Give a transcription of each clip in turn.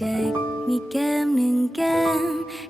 เด็กมีเกมหนึ่งเกม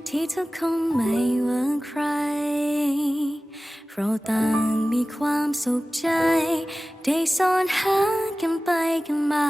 ที่ทุกคนไม่ว่าใคร เราต่างมีความสุขใจ ได้ซ่อนหากันไปกันมา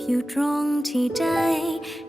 อยู่ตรงที่ใด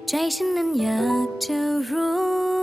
ใจฉันนั้นอยากจะรู้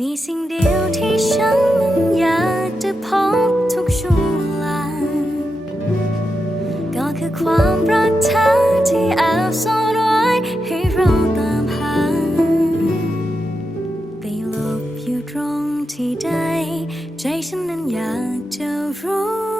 มีสิ่งเดียวที่ฉันมันอยากจะพบทุกช่วงเวลาก็คือความรักเธอที่แอบซ่อนไว้ให้เราตามหา ไปหลบอยู่ตรงที่ใด ใจฉันนั้นอยากจะรู้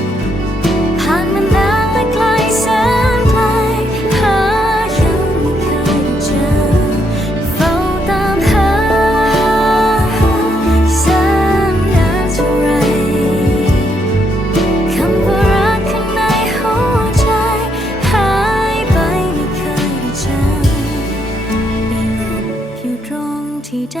ที่ใด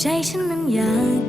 ใจฉันนั้นอยาก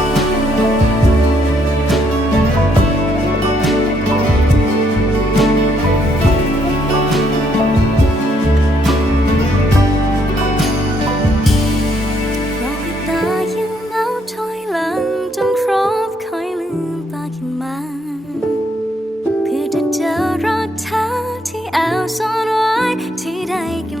áo son why chỉ đầy kiều